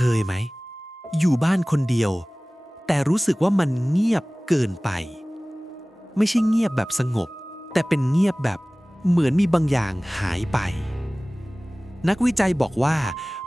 เคยไหม อยู่บ้านคนเดียว แต่รู้สึกว่ามันเงียบเกินไป ไม่ใช่เงียบแบบสงบ แต่เป็นเงียบแบบเหมือนมีบางอย่างหายไป นักวิจัยบอกว่า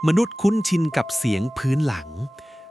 มนุษย์คุ้นชินกับเสียงพื้นหลัง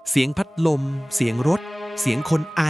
เสียงพัดลม เสียงรถ เสียงคนไอ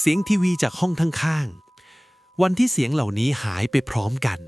เสียงทีวีจากห้องข้างๆวันที่เสียงเหล่านี้หายไปพร้อมกัน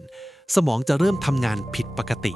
สมองจะเริ่มทำงานผิดปกติ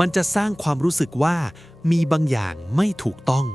มันจะสร้างความรู้สึกว่ามีบางอย่างไม่ถูกต้อง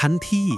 ทันที่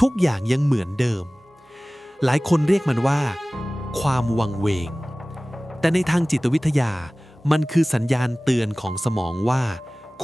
ทุกอย่างยังเหมือนเดิม หลายคนเรียกมันว่า ความวังเวง แต่ในทางจิตวิทยามันคือสัญญาณเตือนของสมองว่า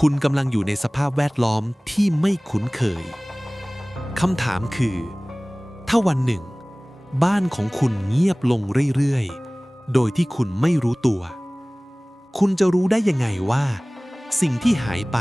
คุณกำลังอยู่ในสภาพแวดล้อมที่ไม่คุ้นเคยคำถามคือ ถ้าวันหนึ่ง บ้านของคุณเงียบลงเรื่อยๆ โดยที่คุณไม่รู้ตัว คุณจะรู้ได้ยังไงว่า สิ่งที่หายไป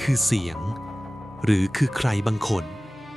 คือเสียง หรือคือใครบางคน